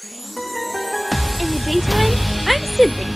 In the daytime, I'm Sydney,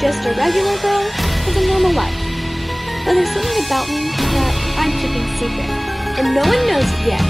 just a regular girl with a normal life. But there's something about me that I'm keeping secret, and no one knows it yet.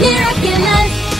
Miraculous.